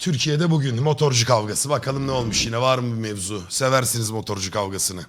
Türkiye'de bugün motorcu kavgası. Bakalım ne olmuş yine var mı bir mevzu? Seversiniz motorcu kavgasını.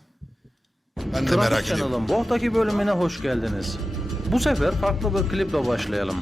Ben de merak ediyorum. Channel'ın Bohtaki bölümüne hoş geldiniz. Bu sefer farklı bir kliple başlayalım.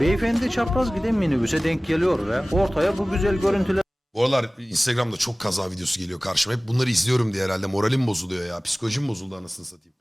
Beyefendi çapraz giden minibüse denk geliyor ve ortaya bu güzel görüntüler Bu aralar Instagram'da çok kaza videosu geliyor karşıma. Hep bunları izliyorum diye herhalde moralim bozuluyor ya. Psikolojim bozuldu anasını satayım.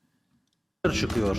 çıkıyor.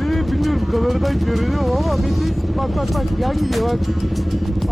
Beni bilmiyorum kameradan görünüyor ama bir bak bak bak yan gidiyor bak.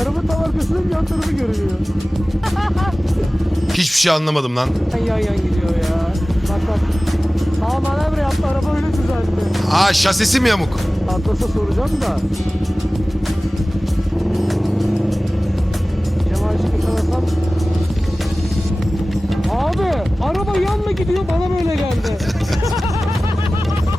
Araba tam arkasının yan tarafı görünüyor. Hiçbir şey anlamadım lan. Yan yan yan gidiyor ya. Bak bak. Sağ manevra yaptı araba öyle düzeldi. Aa şasisi mi yamuk? Atlasa soracağım da. Kemal şimdi sanırsam. Abi araba yanla gidiyor bana böyle geldi.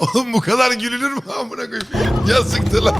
Oğlum bu kadar gülünür mü amına koyayım? Yazıktır lan.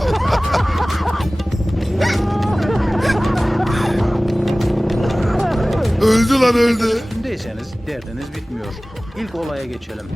öldü lan öldü. Üstündeyseniz derdiniz bitmiyor. İlk olaya geçelim.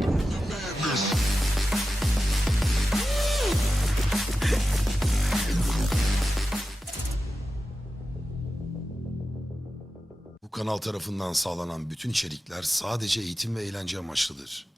Bu kanal tarafından sağlanan bütün içerikler sadece eğitim ve eğlence amaçlıdır.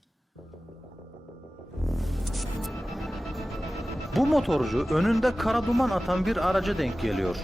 Bu motorcu önünde kara duman atan bir araca denk geliyor.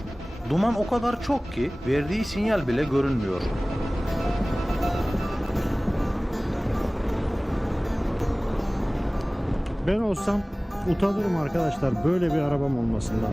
Duman o kadar çok ki verdiği sinyal bile görünmüyor. Ben olsam utanırım arkadaşlar böyle bir arabam olmasından.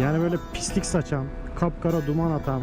Yani böyle pislik saçan, kapkara duman atan.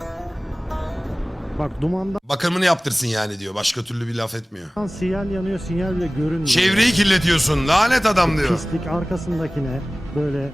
Bak dumandan Bakımını yaptırsın yani diyor. Başka türlü bir laf etmiyor. sinyal yanıyor, sinyal bile görünmüyor. Çevreyi kirletiyorsun. Lanet adam diyor. Pislik arkasındakine böyle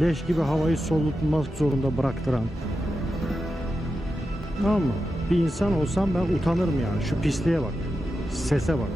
leş gibi havayı solutmak zorunda bıraktıran. Tamam mı? Bir insan olsam ben utanırım yani. Şu pisliğe bak. Sese bak.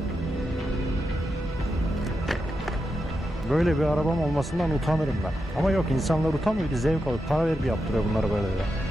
Böyle bir arabam olmasından utanırım ben. Ama yok insanlar utanmıyor ki zevk alıyor. Para verip yaptırıyor bunları böyle de.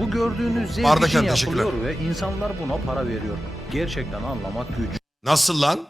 Bu gördüğünüz zevk için yapılıyor ve insanlar buna para veriyor. Gerçekten anlamak güç. Nasıl lan?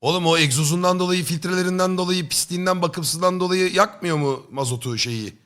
Oğlum o egzozundan dolayı, filtrelerinden dolayı, pisliğinden, bakımsızdan dolayı yakmıyor mu mazotu şeyi?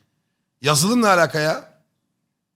Yazılım ne alaka ya?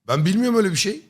Ben bilmiyorum öyle bir şey.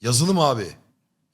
Yazılım abi.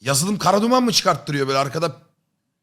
Yazılım kara duman mı çıkarttırıyor böyle arkada?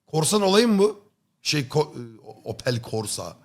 Korsan olayı mı bu? Şey ko- Opel Corsa.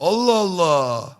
Allah Allah.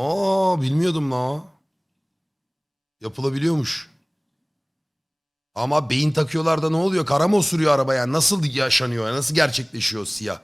Aa bilmiyordum la. Yapılabiliyormuş. Ama beyin takıyorlar da ne oluyor? Kara mı osuruyor araba yani? Nasıl yaşanıyor? Nasıl gerçekleşiyor siyah?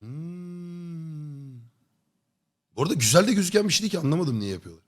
Hmm. Bu arada güzel de gözüken bir şey değil ki anlamadım niye yapıyorlar.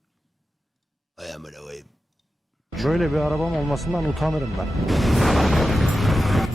Ay amına koyayım. Böyle bir arabam olmasından utanırım ben.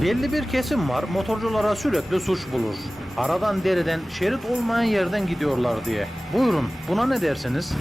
Belli bir kesim var motorculara sürekli suç bulur. Aradan deriden şerit olmayan yerden gidiyorlar diye. Buyurun buna ne dersiniz?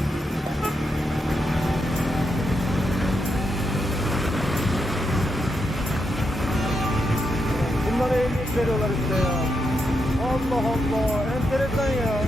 Bunlara ehliyet veriyorlar işte ya. Allah Allah enteresan ya.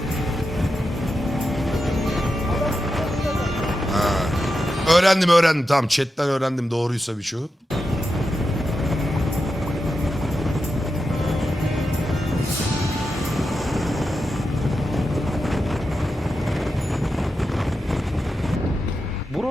Öğrendim öğrendim tamam chatten öğrendim doğruysa birçoğu.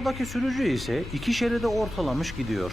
Buradaki sürücü ise iki şeride ortalamış gidiyor.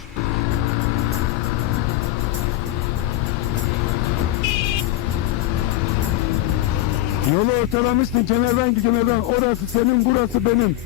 Yolu ortalamışsın kenardan kenardan. Orası senin burası benim.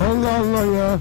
Allah Allah ya.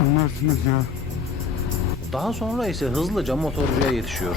Anlarsınız ya. Daha sonra ise hızlıca motorcuya yetişiyor.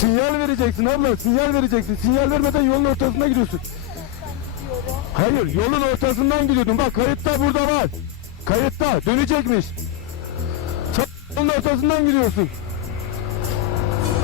Sinyal vereceksin abla sinyal vereceksin. Sinyal vermeden yolun ortasına gidiyorsun. Hayır yolun ortasından gidiyordun. Bak kayıtta burada var. Kayıtta dönecekmiş. Yolun ortasından gidiyorsun.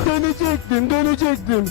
Dönecektin dönecektin.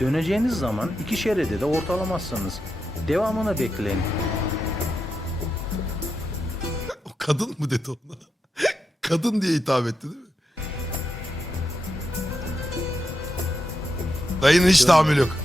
Döneceğiniz zaman iki şeridi de ortalamazsınız. Devamını bekleyin. O kadın mı dedi ona? kadın diye hitap etti değil mi? Dayının hiç tahammülü yok.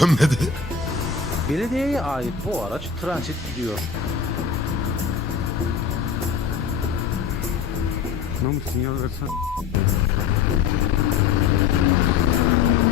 Dönmedi. Belediyeye ait bu araç transit gidiyor. Namık sinyal versen.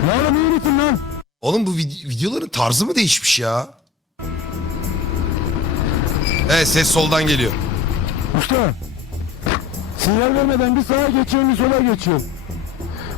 Ya oğlum iyi misin lan? Oğlum bu vid- videoların tarzı mı değişmiş ya? Evet ses soldan geliyor. Usta. Sinyal vermeden bir sağa geçiyorum bir sola geçiyorum.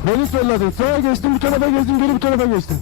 Beni solladın. Sağa geçtim bu tarafa geçtim geri bu tarafa geçtim.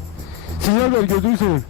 Sinyal ver gözünü seveyim.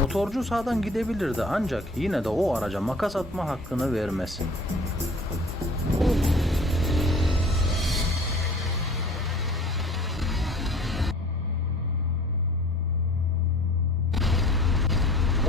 Motorcu sağdan gidebilirdi ancak yine de o araca makas atma hakkını vermesin.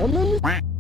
Oy!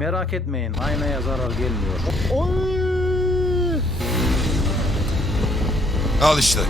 Merak etmeyin aynaya zarar gelmiyor. Oy! Al işte.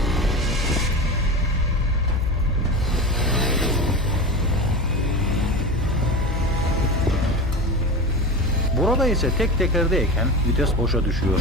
Burada ise tek tekerdeyken vites boşa düşüyor.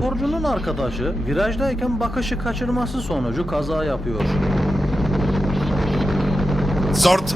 Motorcunun arkadaşı virajdayken bakışı kaçırması sonucu kaza yapıyor. Sort.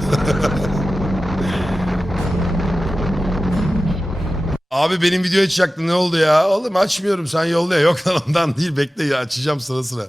Abi benim video açacaktın ne oldu ya? Oğlum açmıyorum sen yolla. Yok lan ondan değil bekle ya açacağım sıra sıra.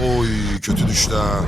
Oy kötü düştü ha.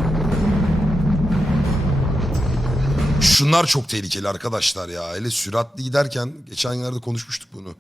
Şunlar çok tehlikeli arkadaşlar ya. Hele süratli giderken geçenlerde konuşmuştuk bunu.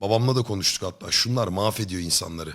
Babamla da konuştuk hatta. Şunlar mahvediyor insanları.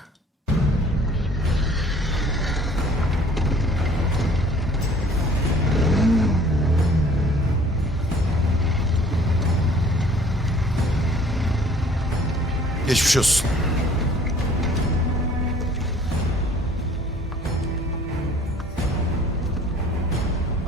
Geçmiş olsun.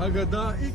Aga daha ilk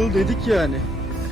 Sıkıntılı dedik yani.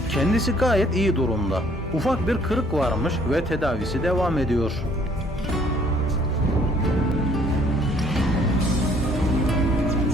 Kendisi gayet iyi durumda. Ufak bir kırık varmış ve tedavisi devam ediyor.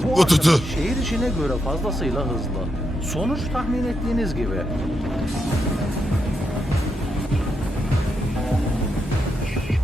Bu Bu tutu. araç şehir içine göre fazlasıyla hızlı. Sonuç tahmin ettiğiniz gibi.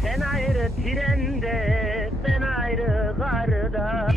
Sen ayrı trende, ben ayrı garda.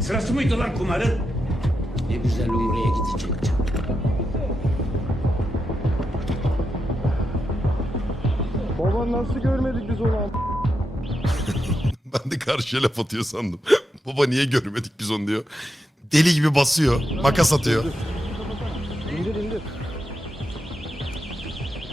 Sırası mıydı lan kumarın? Güzel Umre'ye gidecektim. Baba nasıl görmedik biz onu? Ben de karşıya laf atıyor sandım. Baba niye görmedik biz onu diyor. Deli gibi basıyor. Makas atıyor. İndir indir.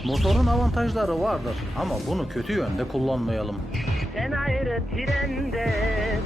Motorun avantajları vardır ama bunu kötü yönde kullanmayalım. Sen ayrı trende,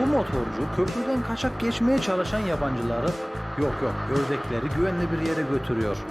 Bu motorcu köprüden kaçak geçmeye çalışan yabancıları yok yok ördekleri güvenli bir yere götürüyor.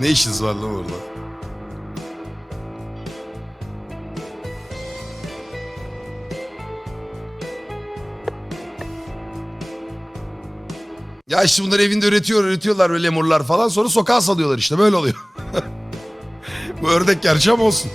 Ne işiniz var lan orada? Ya işte bunlar evinde üretiyor, üretiyorlar böyle lemurlar falan. Sonra sokağa salıyorlar işte böyle oluyor. Bu ördek gerçi ama olsun.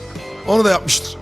Onu da yapmıştır.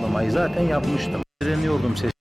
Numarayı zaten yapmıştım. Direniyordum ses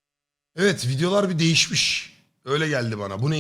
Evet videolar bir değişmiş. Öyle geldi bana. Bu neymiş?